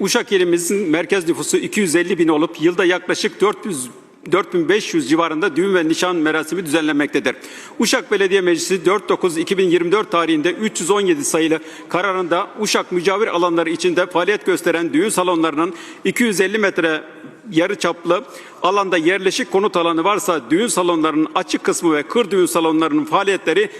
Uşak ilimizin merkez nüfusu 250 bin olup yılda yaklaşık 400 4500 civarında düğün ve nişan merasimi düzenlenmektedir. Uşak Belediye Meclisi 4.9.2024 tarihinde 317 sayılı kararında Uşak mücavir alanları içinde faaliyet gösteren düğün salonlarının 250 metre yarı çaplı alanda yerleşik konut alanı varsa düğün salonlarının açık kısmı ve kır düğün salonlarının faaliyetleri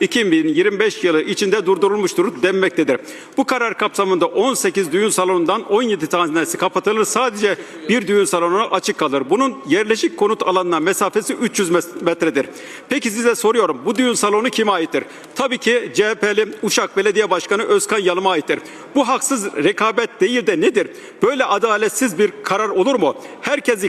2025 yılı içinde durdurulmuştur denmektedir. Bu karar kapsamında 18 düğün salonundan 17 tanesi kapatılır. Sadece bir düğün salonu açık kalır. Bunun yerleşik konut alanına mesafesi 300 mes- metredir. Peki size soruyorum bu düğün salonu kime aittir? Tabii ki CHP'li Uşak Belediye Başkanı Özkan Yalım'a aittir. Bu haksız rekabet değil de nedir? Böyle adaletsiz bir karar olur mu? Herkesi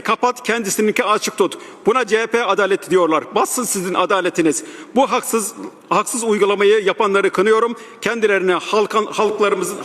kapat kendisininki açık tut. Buna CHP adaleti diyorlar. Bassın sizin adaletiniz. Bu haksız haksız uygulamayı yapanları kınıyorum. Kendilerine halkan, halklarımızın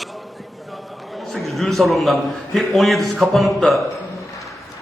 8 düğün salonundan hep 17'si kapanıp da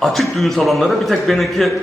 açık düğün salonları bir tek benimki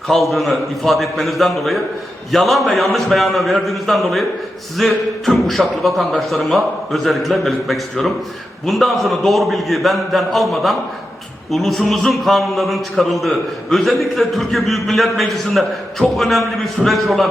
kaldığını ifade etmenizden dolayı yalan ve yanlış beyanı verdiğinizden dolayı sizi tüm Uşaklı vatandaşlarıma özellikle belirtmek istiyorum. Bundan sonra doğru bilgiyi benden almadan ulusumuzun kanunlarının çıkarıldığı özellikle Türkiye Büyük Millet Meclisi'nde çok önemli bir süreç olan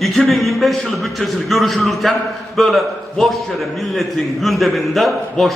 2025 yılı bütçesi görüşülürken böyle boş yere milletin gündeminde boş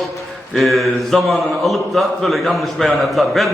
e, zamanını alıp da böyle yanlış beyanatlar verme.